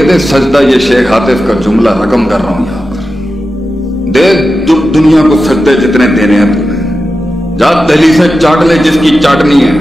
दे दे सजदा ये शेख हातिफ का जुमला रकम कर रहा हूँ यहाँ पर। दे दु, दुनिया को सजदे जितने देने हैं तुम्हें। जा दहली से चाट ले जिसकी चाटनी है।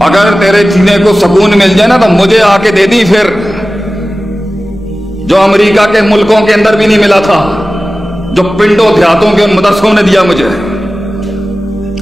अगर तेरे जीने को सुकून मिल जाए ना तो मुझे आके दे दी फिर। जो अमेरिका के मुल्कों के अंदर भी नहीं मिला था जो पिंडो ध्यातों के उन मदरसों ने दिया मुझे।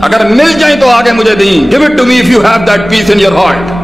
अगर मिल जाए तो आगे मुझे दी। Give it to me if you have that peace in your heart